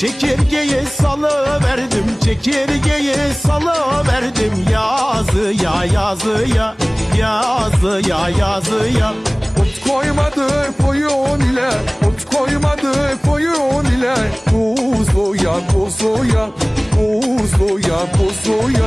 Çekirgeyi salıverdim Çekirgeyi salıverdim. Yazıya yazıya Yazıya yazıya. Ot koymadı koyun ile Ot koymadı koyun ile. Kuzuya kuzuya Kuzuya kuzuya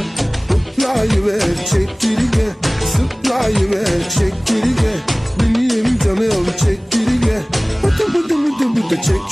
Zıplayıver çekirge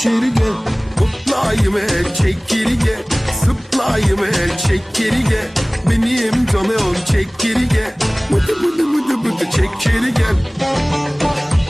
bıdı çekirge Zıplayıver çekirge. Zıplayıver çekirge. Benim canım çekirge. Bıdı bıdı bıdı bıdı çekirge.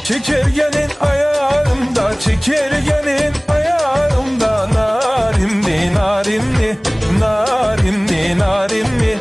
Çekirgenin ayağında Çekirgenin ayağında Narinli narinli Narinli narinli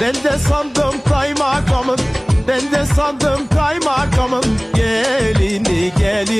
Ben de sandım kaymakamın Ben de sandım kaymakamın. Gelini gelini Gelini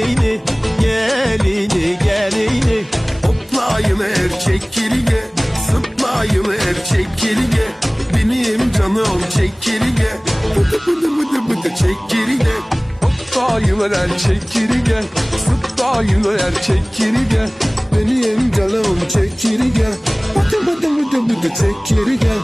Çekirge Zıplayıver çekirge. Benim canım çekirge Bıdı bıdı bıdı bıdı çekirge. Hoplayıver çekirge Zıplayıver çekirge. Benim canım çekirge Bıdı bıdı bıdı bıdı çekirge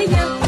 哎呀！